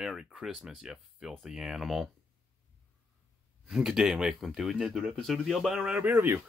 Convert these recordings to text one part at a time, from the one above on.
Merry Christmas, you filthy animal. Good day and welcome to another episode of the Albino Beer Review.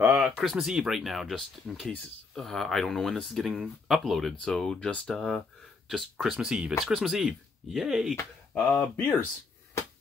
Uh, Christmas Eve right now, just in case uh, I don't know when this is getting uploaded, so just uh, just Christmas Eve. It's Christmas Eve. Yay! Uh, beers.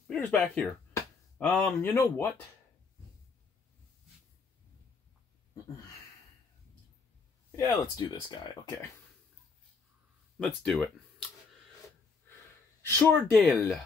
Beers back here. Um, you know what? Yeah, let's do this guy. Okay. Let's do it. Sure D'ale.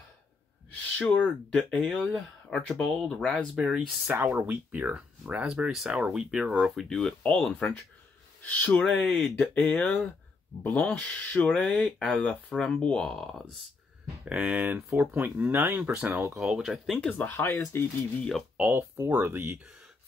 Shordale Archibald Raspberry Sour Wheat Beer. Raspberry Sour Wheat Beer, or if we do it all in French, Churé d'ale Blanchure à la framboise. And 4.9% alcohol, which I think is the highest ABV of all four of the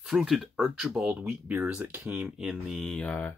fruited Archibald wheat beers that came in the uh,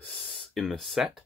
in the set.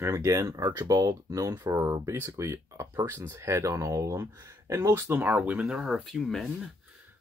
And again, Archibald, known for basically a person's head on all of them. And most of them are women. There are a few men.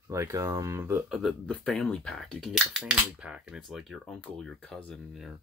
Like um the the, the family pack. You can get the family pack and it's like your uncle, your cousin, your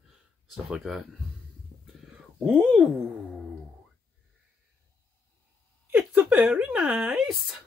stuff like that. Ooh. It's a very nice.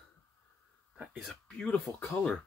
That is a beautiful color.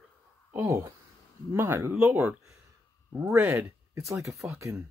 Oh, my lord. Red. It's like a fucking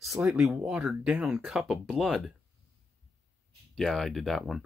slightly watered down cup of blood. Yeah, I did that one.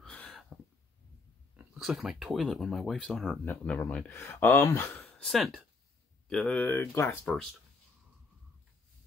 Looks like my toilet when my wife's on her. No, never mind. Um, scent. Uh, glass first.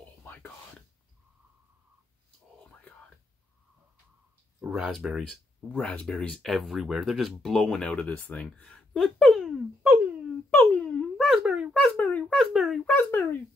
Oh my god. Oh my god. Raspberries. Raspberries everywhere. They're just blowing out of this thing. Like boom, boom, boom. Raspberry, raspberry, raspberry, raspberry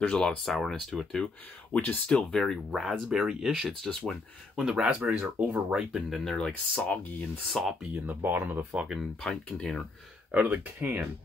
there's a lot of sourness to it too, which is still very raspberry-ish. It's just when when the raspberries are over ripened and they're like soggy and soppy in the bottom of the fucking pint container out of the can.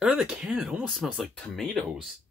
Out of the can, it almost smells like tomatoes.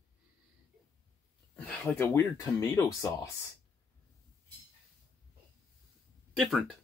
Like a weird tomato sauce. Different.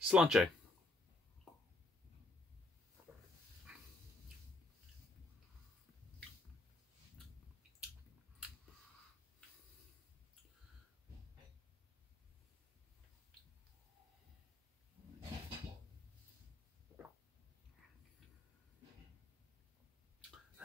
Sláinte.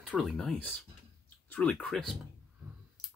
It's really nice. It's really crisp,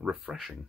refreshing,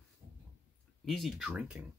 easy drinking.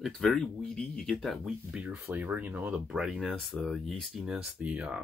It's very weedy. You get that wheat beer flavor, you know, the breadiness, the yeastiness, the uh,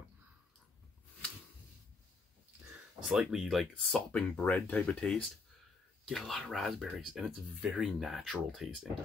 slightly like sopping bread type of taste get a lot of raspberries and it's very natural tasting.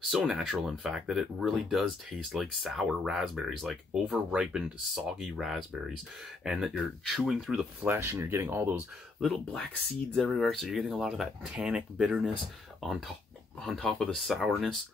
So natural, in fact, that it really hmm. does taste like sour raspberries, like over ripened, soggy raspberries, and that you're chewing through the flesh and you're getting all those little black seeds everywhere. So you're getting a lot of that tannic bitterness on top, on top of the sourness.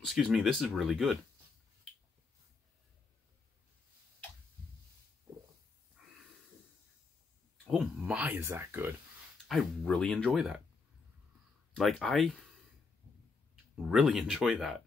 Excuse me, this is really good. Oh my, is that good. I really enjoy that. Like, I really enjoy that.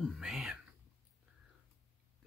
Oh, man.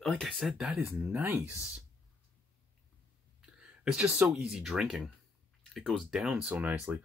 Like I said, that is nice. It's just so easy drinking. It goes down so nicely.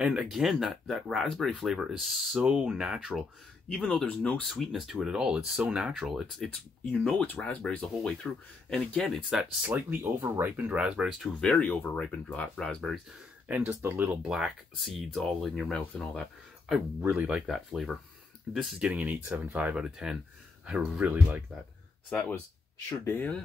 And again, that, that raspberry flavor is so natural even though there's no sweetness to it at all, it's so natural. It's it's you know it's raspberries the whole way through. And again, it's that slightly over ripened raspberries to very over ripened raspberries, and just the little black seeds all in your mouth and all that. I really like that flavor. This is getting an 8.75 out of 10. I really like that. So that was Sure D'ale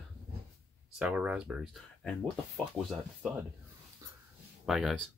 sour raspberries. And what the fuck was that thud? Bye guys.